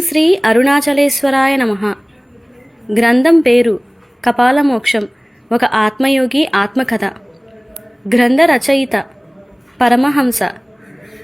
శ్రీ అరుణాచలేశ్వరాయ నమ. గ్రంథం పేరు కపాలమోక్షం ఒక ఆత్మయోగి ఆత్మకథ. గ్రంథ రచయిత పరమహంస.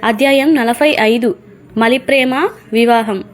అధ్యాయం నలభై ఐదు మలిప్రేమ వివాహం.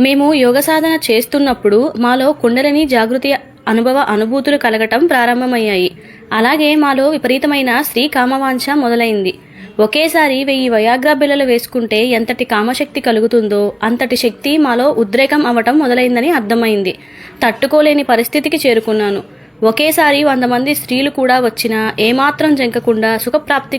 మేము యోగ సాధన చేస్తున్నప్పుడు మాలో కుండలిని జాగృతి అనుభవ అనుభూతులు కలగటం ప్రారంభమయ్యాయి. అలాగే మాలో విపరీతమైన స్త్రీ కామవాంఛ మొదలైంది. ఒకేసారి వెయ్యి వయాగ్ర బిళ్ళలు వేసుకుంటే ఎంతటి కామశక్తి కలుగుతుందో అంతటి శక్తి మాలో ఉద్రేకం అవటం మొదలైందని అర్థమైంది. తట్టుకోలేని పరిస్థితికి చేరుకున్నాను. ఒకేసారి వంద మంది స్త్రీలు కూడా వచ్చినా ఏమాత్రం జంకకుండా సుఖప్రాప్తి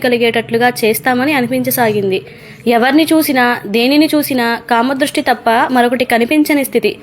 కలిగేటట్లుగా చేస్తామని అనిపించసాగింది. ఎవరిని చూసినా దేనిని చూసినా కామదృష్టి తప్ప మరొకటి కనిపించని స్థితి.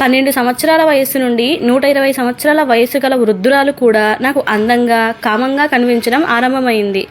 పన్నెండు సంవత్సరాల వయస్సు నుండి నూట ఇరవై సంవత్సరాల వయస్సు గల వృద్ధురాలు కూడా నాకు అందంగా కామంగా కనిపించడం ఆరంభమైంది.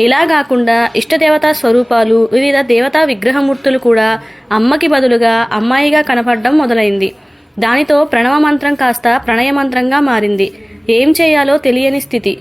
ఇలా కాకుండా ఇష్టదేవతా స్వరూపాలు వివిధ దేవతా విగ్రహమూర్తులు కూడా అమ్మకి బదులుగా అమ్మాయిగా కనపడడం మొదలైంది. దానితో ప్రణవ మంత్రం కాస్త ప్రణయ మంత్రంగా మారింది. ఏం చేయాలో తెలియని స్థితి.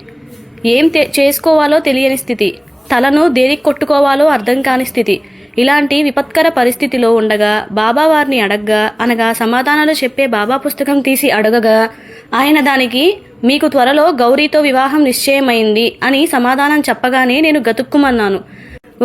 ఏం తె- చేసుకోవాలో తెలియని స్థితి. తలను దేనికి కొట్టుకోవాలో అర్థం కాని స్థితి. ఇలాంటి విపత్కర పరిస్థితిలో ఉండగా బాబా వారిని అడగ్గా అనగా సమాధానాలు చెప్పే బాబా పుస్తకం తీసి అడగగా ఆయన దానికి మీకు త్వరలో గౌరీతో వివాహం నిశ్చయమైంది అని సమాధానం చెప్పగానే నేను గతుక్కుమన్నాను.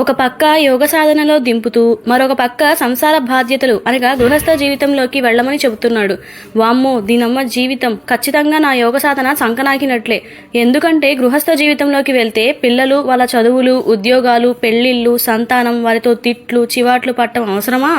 ఒక పక్క యోగ సాధనలో దింపుతూ మరొక పక్క సంసార బాధ్యతలు అనగా గృహస్థ జీవితంలోకి వెళ్ళమని చెబుతున్నాడు. వామ్మో దీనమ్మ జీవితం ఖచ్చితంగా నా యోగ సాధన సంకనాకినట్లే. ఎందుకంటే గృహస్థ జీవితంలోకి వెళ్తే పిల్లలు వాళ్ళ చదువులు ఉద్యోగాలు పెళ్ళిళ్ళు సంతానం వారితో తిట్లు చివాట్లు పట్టడం అవసరమా?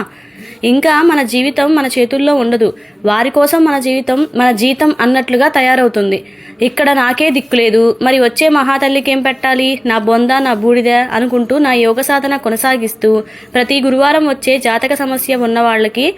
ఇంకా మన జీవితం మన చేతుల్లో ఉండదు. వారి కోసం మన జీవితం మన జీతం అన్నట్లుగా తయారవుతుంది. ఇక్కడ నాకే దిక్కులేదు మరి వచ్చే మహాతల్లికి ఏం పెట్టాలి? నా బొంద నా బూడిద అనుకుంటూ నా యోగ సాధన కొనసాగిస్తూ ప్రతి గురువారం వచ్చే జాతక సమస్య ఉన్న వాళ్ళకి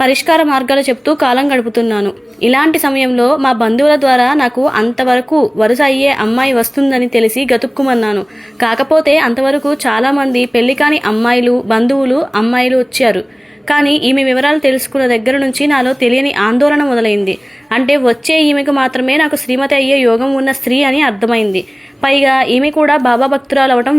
పరిష్కార మార్గాలు చెప్తూ కాలం గడుపుతున్నాను. ఇలాంటి సమయంలో మా బంధువుల ద్వారా నాకు అంతవరకు వరుస అయ్యే అమ్మాయి వస్తుందని తెలిసి గతుక్కుమన్నాను. కాకపోతే అంతవరకు చాలామంది పెళ్ళి కాని అమ్మాయిలు బంధువులు అమ్మాయిలు వచ్చారు. కానీ ఈమె వివరాలు తెలుసుకున్న దగ్గర నుంచి నాలో తెలియని ఆందోళన మొదలైంది. అంటే వచ్చే ఈమెకు మాత్రమే నాకు శ్రీమతి అయ్యే యోగం ఉన్న స్త్రీ అని అర్థమైంది. పైగా ఈమె కూడా బాబా భక్తురాలు అవటం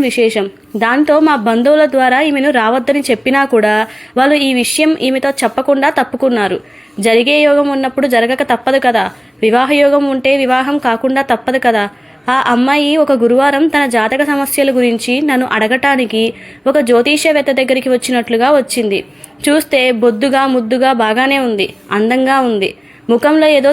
విశేషం. దాంతో మా బంధువుల ద్వారా ఈమెను రావద్దని చెప్పినా కూడా వాళ్ళు ఈ విషయం ఈమెతో చెప్పకుండా తప్పుకున్నారు. జరిగే యోగం ఉన్నప్పుడు జరగక తప్పదు కదా. వివాహ యోగం ఉంటే వివాహం కాకుండా తప్పదు కదా. ఆ అమ్మాయి ఒక గురువారం తన జాతక సమస్యల గురించి నన్ను అడగటానికి ఒక జ్యోతిష్యవేత్త దగ్గరికి వచ్చినట్లుగా వచ్చింది. చూస్తే బొద్దుగా ముద్దుగా బాగానే ఉంది. అందంగా ఉంది. ముఖంలో ఏదో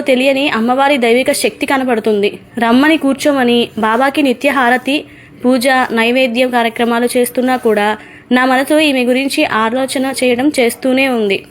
తెలియని అమ్మవారి దైవిక శక్తి కనపడుతుంది. రమ్మని కూర్చోమని బాబాకి నిత్య హారతి పూజ నైవేద్యం కార్యక్రమాలు చేస్తున్నా కూడా నా మనసు ఈమె గురించి ఆలోచన చేయడం చేస్తూనే ఉంది.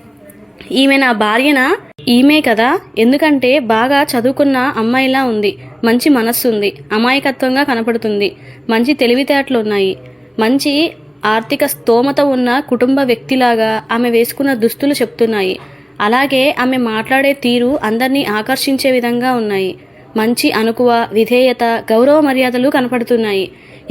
ఈమె నా భార్యన? ఈమె కదా? ఎందుకంటే బాగా చదువుకున్న అమ్మాయిలా ఉంది. మంచి మనస్సుంది. అమాయకత్వంగా కనపడుతుంది. మంచి తెలివితేటలు ఉన్నాయి మంచి ఆర్థిక స్తోమత ఉన్న కుటుంబ వ్యక్తిలాగా ఆమె వేసుకున్న దుస్తులు చెప్తున్నాయి. అలాగే ఆమె మాట్లాడే తీరు అందరినీ ఆకర్షించే విధంగా ఉన్నాయి. మంచి అనుకువ విధేయత గౌరవ మర్యాదలు కనపడుతున్నాయి.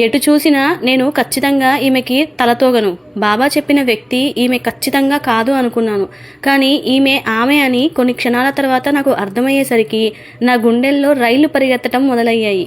ఎటు చూసినా నేను ఖచ్చితంగా ఈమెకి తలతోగను. బాబా చెప్పిన వ్యక్తి ఈమె ఖచ్చితంగా కాదు అనుకున్నాను. కానీ ఈమె ఆమె అని కొన్ని క్షణాల తర్వాత నాకు అర్థమయ్యేసరికి నా గుండెల్లో రైళ్ళు పరిగెత్తటం మొదలయ్యాయి.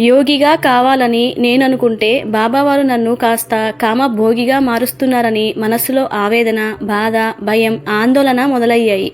యోగిగా కావాలని నేననుకుంటే బాబావారు నన్ను కాస్త కామభోగిగా మారుస్తున్నారని మనస్సులో ఆవేదన బాధ భయం ఆందోళన మొదలయ్యాయి.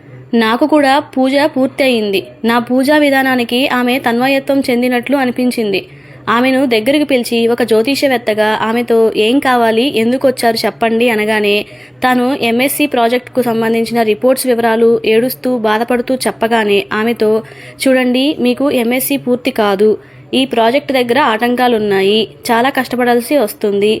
నాకు కూడా పూజ పూర్తి అయింది నా పూజా విధానానికి ఆమె తన్వయత్వం చెందినట్లు అనిపించింది. ఆమెను దగ్గరికి పిలిచి ఒక జ్యోతిషవేత్తగా ఆమెతో ఏం కావాలి ఎందుకు వచ్చారు చెప్పండి అనగానే తాను ఎంఎస్సి ప్రాజెక్టుకు సంబంధించిన రిపోర్ట్స్ వివరాలు ఏడుస్తూ బాధపడుతూ చెప్పగానే ఆమెతో చూడండి మీకు ఎంఎస్సి పూర్తి కాదు. ఈ ప్రాజెక్ట్ దగ్గర ఆటంకాలున్నాయి. చాలా కష్టపడాల్సి వస్తుంది.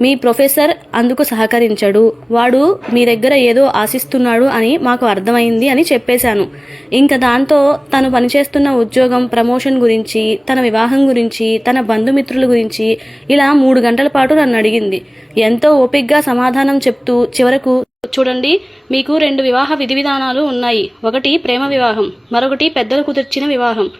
మీ ప్రొఫెసర్ అందుకు సహకరించడు. వాడు మీ దగ్గర ఏదో ఆశిస్తున్నాడు అని మాకు అర్థమైంది అని చెప్పేశాను. ఇంకా దాంతో తను పనిచేస్తున్న ఉద్యోగం ప్రమోషన్ గురించి తన వివాహం గురించి తన బంధుమిత్రుల గురించి ఇలా మూడు గంటల పాటు నన్ను అడిగింది. ఎంతో ఓపిగ్గా సమాధానం చెప్తూ చివరకు చూడండి మీకు రెండు వివాహ విధి విధానాలు ఉన్నాయి. ఒకటి ప్రేమ వివాహం మరొకటి పెద్దలు కుదిర్చిన వివాహం.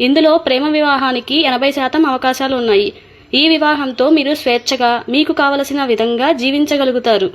ఇందులో ప్రేమ వివాహానికి ఎనభై శాతం అవకాశాలు ఉన్నాయి ఈ వివాహంతో మీరు స్వేచ్ఛగా మీకు కావలసిన విధంగా జీవించగలుగుతారు.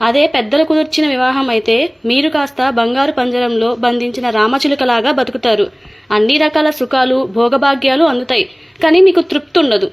అదే పెద్దలు కుదిర్చిన వివాహం అయితే మీరు కాస్త బంగారు పంజరంలో బంధించిన రామచిలుకలాగా బతుకుతారు. అన్ని రకాల సుఖాలు భోగభాగ్యాలు అందుతాయి. కానీ మీకు తృప్తి ఉండదు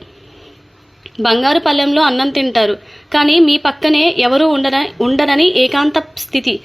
బంగారు పళ్ళెంలో అన్నం తింటారు. కానీ మీ పక్కనే ఎవరూ ఉండర ఉండరని ఏకాంత స్థితి.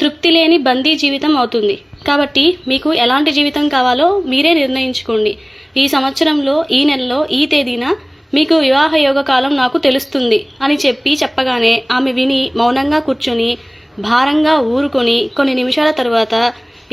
తృప్తి లేని బందీ జీవితం అవుతుంది. కాబట్టి మీకు ఎలాంటి జీవితం కావాలో మీరే నిర్ణయించుకోండి. ఈ సంవత్సరంలో ఈ నెలలో ఈ తేదీన మీకు వివాహ యోగ కాలం నాకు తెలుస్తుంది అని చెప్పి చెప్పగానే ఆమె విని మౌనంగా కూర్చొని భారంగా ఊరుకొని కొన్ని నిమిషాల తరువాత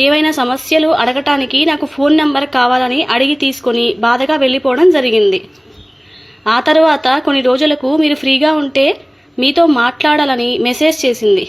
ఏవైనా సమస్యలు అడగటానికి నాకు ఫోన్ నంబర్ కావాలని అడిగి తీసుకొని బాధగా వెళ్ళిపోవడం జరిగింది. ఆ తర్వాత కొన్ని రోజులకు మీరు ఫ్రీగా ఉంటే మీతో మాట్లాడాలని మెసేజ్ చేసింది.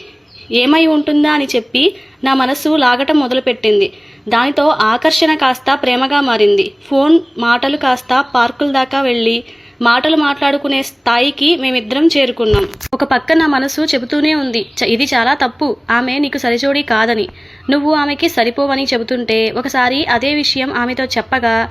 ఏమై ఉంటుందా అని చెప్పి నా మనసు లాగటం మొదలుపెట్టింది. దానితో ఆకర్షణ కాస్త ప్రేమగా మారింది. ఫోన్ మాటలు కాస్త పార్కుల దాకా వెళ్ళి మాటలు మాట్లాడుకునే స్థాయికి మేమిద్దరం చేరుకున్నాం. ఒక పక్క నా మనసు చెబుతూనే ఉంది "చ- ఇది చాలా తప్పు. ఆమె నీకు సరిజోడి కాదని. నువ్వు ఆమెకి సరిపోవని చెబుతుంటే ఒకసారి అదే విషయం ఆమెతో చెప్పగా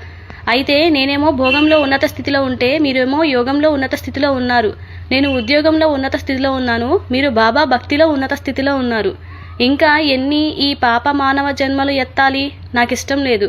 అయితే నేనేమో భోగంలో ఉన్నత స్థితిలో ఉంటే మీరేమో యోగంలో ఉన్నత స్థితిలో ఉన్నారు. నేను ఉద్యోగంలో ఉన్నత స్థితిలో ఉన్నాను. మీరు బాబా భక్తిలో ఉన్నత స్థితిలో ఉన్నారు. ఇంకా ఎన్ని ఈ పాప మానవ జన్మలు ఎత్తాలి? నాకిష్టం లేదు.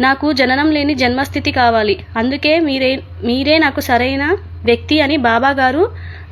నాకు జననం లేని జన్మస్థితి కావాలి. అందుకే మీరే మీరే నాకు సరైన వ్యక్తి అని బాబా గారు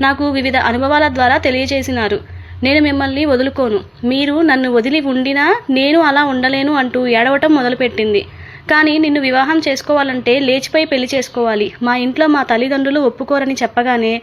నాకు వివిధ అనుభవాల ద్వారా తెలియజేసినారు. నేను మిమ్మల్ని వదులుకోను. మీరు నన్ను వదిలి ఉండినా నేను అలా ఉండలేను అంటూ ఏడవటం మొదలుపెట్టింది. కానీ నిన్ను వివాహం చేసుకోవాలంటే లేచిపోయి పెళ్ళి చేసుకోవాలి. మా ఇంట్లో మా తల్లిదండ్రులు ఒప్పుకోరని చెప్పగానే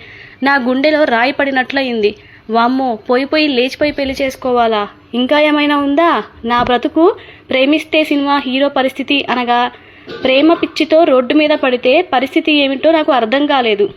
నా గుండెలో రాయి పడినట్లయింది. వామ్మో పోయి పోయి లేచిపోయి పెళ్ళి చేసుకోవాలా? ఇంకా ఏమైనా ఉందా? నా బ్రతుకు ప్రేమిస్తే సినిమా హీరో పరిస్థితి అనగా ప్రేమ పిచ్చితో రోడ్డు మీద పడితే పరిస్థితి ఏమిటో నాకు అర్థం కాలేదు.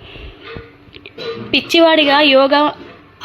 పిచ్చివాడిగా యోగా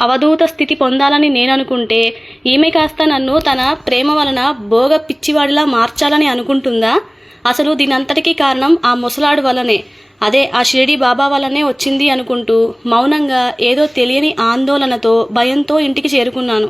అవధూత స్థితి పొందాలని నేను అనుకుంటే ఈమె కాస్త నన్ను తన ప్రేమ వలన భోగ పిచ్చివాడిలా మార్చాలని అనుకుంటుందా? అసలు దీనంతటికీ కారణం ఆ ముసలాడు వలనే అదే ఆ షిరిడి బాబా వల్లనే వచ్చింది అనుకుంటూ మౌనంగా ఏదో తెలియని ఆందోళనతో భయంతో ఇంటికి చేరుకున్నాను.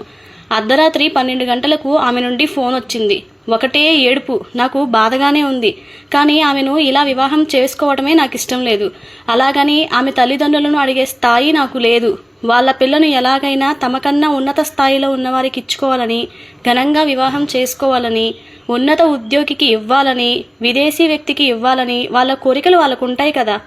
అర్ధరాత్రి పన్నెండు గంటలకు ఆమె నుండి ఫోన్ వచ్చింది. ఒకటే ఏడుపు నాకు బాధగానే ఉంది. కానీ ఆమెను ఇలా వివాహం చేసుకోవడమే నాకు ఇష్టం లేదు. అలాగని ఆమె తల్లిదండ్రులను అడిగే స్థాయి నాకు లేదు. వాళ్ళ పిల్లను ఎలాగైనా తమకన్నా ఉన్నత స్థాయిలో ఉన్నవారికి ఇచ్చుకోవాలని ఘనంగా వివాహం చేసుకోవాలని ఉన్నత ఉద్యోగికి ఇవ్వాలని విదేశీ వ్యక్తికి ఇవ్వాలని వాళ్ళ కోరికలు వాళ్ళకు ఉంటాయి కదా.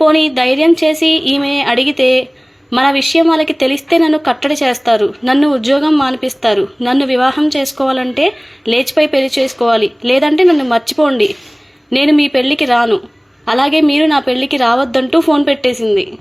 పోనీ ధైర్యం చేసి ఈమె అడిగితే మన విషయం వాళ్ళకి తెలిస్తే నన్ను కట్టడి చేస్తారు నన్ను ఉద్యోగం మానిపిస్తారు నన్ను వివాహం చేసుకోవాలంటే లేచిపోయి పెళ్ళి చేసుకోవాలి లేదంటే నన్ను మర్చిపోండి నేను మీ పెళ్ళికి రాను అలాగే మీరు నా పెళ్ళికి రావద్దంటూ ఫోన్ పెట్టేసింది.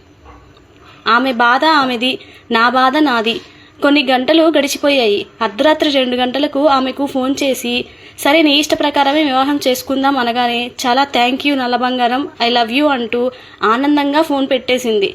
ఆమె బాధ ఆమెది నా బాధ నాది కొన్ని గంటలు గడిచిపోయాయి. అర్ధరాత్రి రెండు గంటలకు ఆమెకు ఫోన్ చేసి సరే నీ ఇష్ట ప్రకారమే వివాహం చేసుకుందాం అనగానే చాలా థ్యాంక్ యూ నల్ల బంగారం ఐ లవ్ యూ అంటూ ఆనందంగా ఫోన్ పెట్టేసింది.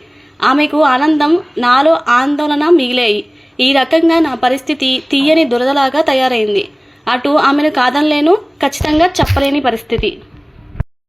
ఆమెకు ఆనందం నాలో ఆందోళన మిగిలాయి. ఈ రకంగా నా పరిస్థితి తీయని దురదలాగా తయారైంది. అటు ఆమెను కాదనలేను ఖచ్చితంగా చెప్పలేని పరిస్థితి.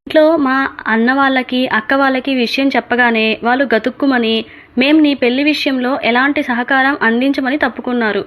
ఇంట్లో మా అన్న వాళ్ళకి అక్క వాళ్ళకి విషయం చెప్పగానే వాళ్ళు గతుక్కుమని మేం నీ పెళ్ళి విషయంలో ఎలాంటి సహకారం అందించమని తప్పుకున్నారు.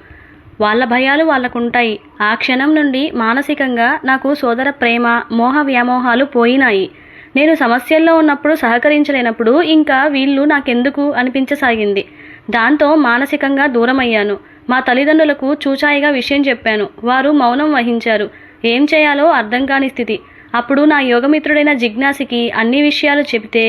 వాళ్ళ భయాలు వాళ్ళకుంటాయి. ఆ క్షణం నుండి మానసికంగా నాకు సోదర ప్రేమ మోహ వ్యామోహాలు పోయినాయి. నేను సమస్యల్లో ఉన్నప్పుడు సహకరించలేనప్పుడు ఇంకా వీళ్ళు నాకెందుకు అనిపించసాగింది. దాంతో మానసికంగా దూరమయ్యాను. మా తల్లిదండ్రులకు చూచాయిగా విషయం చెప్పాను. వారు మౌనం వహించారు. ఏం చేయాలో అర్థం కాని స్థితి. అప్పుడు నా యోగమిత్రుడైన జిజ్ఞాసికి అన్ని విషయాలు చెబితే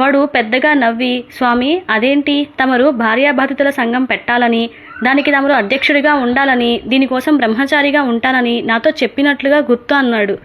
వాడు పెద్దగా నవ్వి స్వామి అదేంటి? తమరు భార్యాబాధితుల సంఘం పెట్టాలని దానికి తమరు అధ్యక్షుడిగా ఉండాలని దీనికోసం బ్రహ్మచారిగా ఉంటానని నాతో చెప్పినట్లుగా గుర్తు అన్నాడు.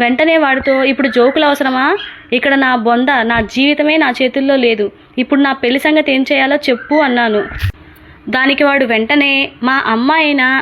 వెంటనే వాడితో ఇప్పుడు జోకులు అవసరమా? ఇక్కడ నా బొంద నా జీవితమే నా చేతుల్లో లేదు. ఇప్పుడు నా పెళ్ళి సంగతి ఏం చేయాలో చెప్పు అన్నాను. దానికి వాడు వెంటనే మా అమ్మ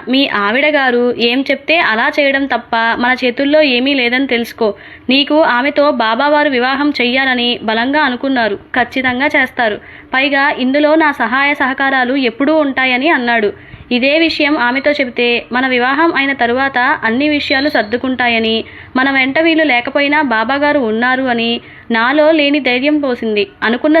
మీ ఆవిడ గారు ఏం చెప్తే అలా చేయడం తప్ప మన చేతుల్లో ఏమీ లేదని తెలుసుకో. నీకు ఆమెతో బాబావారు వివాహం చెయ్యాలని బలంగా అనుకున్నారు. ఖచ్చితంగా చేస్తారు. పైగా ఇందులో నా సహాయ సహకారాలు ఎప్పుడూ ఉంటాయని అన్నాడు. ఇదే విషయం ఆమెతో చెబితే మన వివాహం అయిన తరువాత అన్ని విషయాలు సర్దుకుంటాయని మన వెంట వీళ్ళు లేకపోయినా బాబాగారు ఉన్నారు అని నాలో లేని ధైర్యం పోసింది. అనుకున్న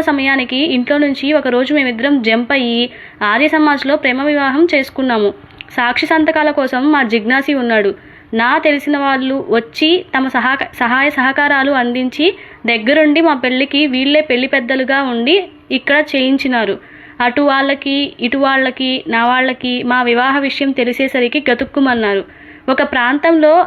సమయానికి ఇంట్లో నుంచి ఒకరోజు మేమిద్దరం జంప్ అయ్యి ఆర్య సమాజ్లో ప్రేమ వివాహం చేసుకున్నాము. సాక్షి సంతకాల కోసం మా జిజ్ఞాసి ఉన్నాడు. నా తెలిసిన వాళ్ళు వచ్చి తమ సహా సహాయ సహకారాలు అందించి దగ్గరుండి మా పెళ్ళికి వీళ్ళే పెళ్ళి పెద్దలుగా ఉండి ఇక్కడ చేయించినారు. అటు వాళ్ళకి ఇటు వాళ్ళకి నా వాళ్ళకి మా వివాహ విషయం తెలిసేసరికి గతుక్కుమన్నారు. ఒక ప్రాంతంలో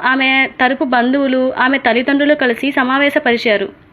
ఆమె తరపు బంధువులు ఆమె తల్లిదండ్రులు కలిసి సమావేశపరిచారు.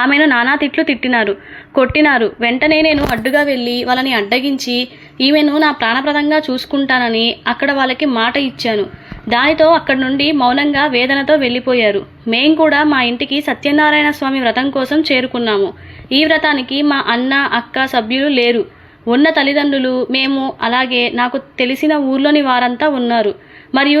ఆమెను నానా తిట్లు తిట్టినారు. కొట్టినారు. వెంటనే నేను అడ్డుగా వెళ్ళి వాళ్ళని అడ్డగించి ఈమెను నా ప్రాణప్రదంగా చూసుకుంటానని అక్కడ వాళ్ళకి మాట ఇచ్చాను. దానితో అక్కడి నుండి మౌనంగా వేదనతో వెళ్ళిపోయారు. మేం కూడా మా ఇంటికి సత్యనారాయణ స్వామి వ్రతం కోసం చేరుకున్నాము. ఈ వ్రతానికి మా అన్న అక్క సభ్యులు లేరు. ఉన్న తల్లిదండ్రులు మేము అలాగే నాకు తెలిసిన ఊర్లోని వారంతా ఉన్నారు. మరియు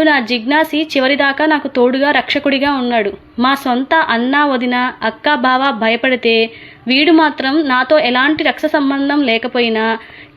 నా జిజ్ఞాసి చివరిదాకా నాకు తోడుగా రక్షకుడిగా ఉన్నాడు. మా సొంత అన్న వదిన అక్క బావ భయపడితే వీడు మాత్రం నాతో ఎలాంటి రక్ష సంబంధం లేకపోయినా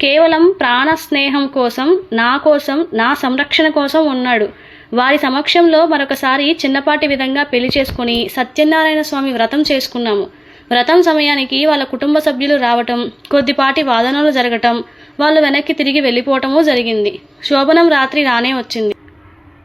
కేవలం ప్రాణ స్నేహం కోసం నా కోసం నా సంరక్షణ కోసం ఉన్నాడు. వారి సమక్షంలో మరొకసారి చిన్నపాటి విధంగా పెళ్ళి చేసుకుని సత్యనారాయణ స్వామి వ్రతం చేసుకున్నాము. వ్రతం సమయానికి వాళ్ళ కుటుంబ సభ్యులు రావటం కొద్దిపాటి వాదనలు జరగటం వాళ్ళు వెనక్కి తిరిగి వెళ్ళిపోవటము జరిగింది. శోభనం రాత్రి రానే వచ్చింది.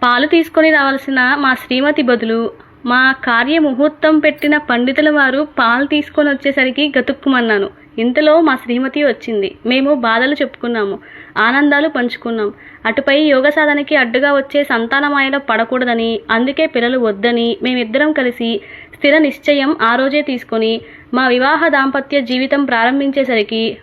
పాలు తీసుకొని రావాల్సిన మా శ్రీమతి బదులు మా కార్య ముహూర్తం పెట్టిన పండితుల వారు పాలు తీసుకొని వచ్చేసరికి గతుక్కుమన్నాను. ఇంతలో మా శ్రీమతి వచ్చింది. మేము బాధలు చెప్పుకున్నాము. ఆనందాలు పంచుకున్నాం. అటుపై యోగ సాధనకి అడ్డుగా వచ్చే సంతానమాయలో పడకూడదని అందుకే పిల్లలు వద్దని మేమిద్దరం కలిసి స్థిర నిశ్చయం ఆ రోజే తీసుకొని మా వివాహ దాంపత్య జీవితం ప్రారంభించేసరికి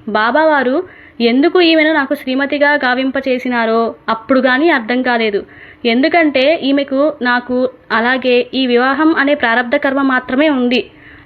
బాబావారు ఎందుకు ఈమెను నాకు శ్రీమతిగా గావింపచేసినారో అప్పుడు కానీ అర్థం కాలేదు. ఎందుకంటే ఈమెకు నాకు అలాగే ఈ వివాహం అనే ప్రారంధ కర్మ మాత్రమే ఉంది.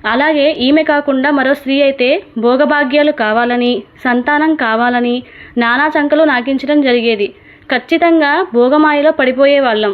అలాగే ఈమె కాకుండా మరో స్త్రీ అయితే భోగభాగ్యాలు కావాలని సంతానం కావాలని నానా చంకలు నాకించడం జరిగేది. ఖచ్చితంగా భోగమాయలో పడిపోయే వాళ్ళం.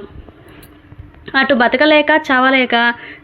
అటు బతకలేక చావలేక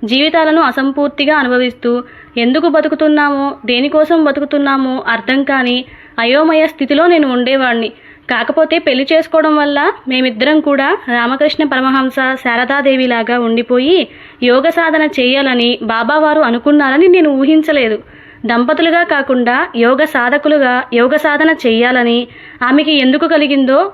జీవితాలను అసంపూర్తిగా అనుభవిస్తూ ఎందుకు బతుకుతున్నామో దేనికోసం బతుకుతున్నామో అర్థం కానీ అయోమయ స్థితిలో నేను ఉండేవాడిని కాకపోతే పెళ్ళి చేసుకోవడం వల్ల మేమిద్దరం కూడా రామకృష్ణ పరమహంస శారదాదేవిలాగా ఉండిపోయి యోగ సాధన చేయాలని బాబావారు అనుకున్నారని నేను ఊహించలేదు. దంపతులుగా కాకుండా యోగ సాధకులుగా యోగ సాధన చేయాలని ఆమెకి ఎందుకు కలిగిందో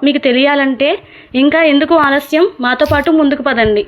మీకు తెలియాలంటే ఇంకా ఎందుకు ఆలస్యం? మాతో పాటు ముందుకు పదండి.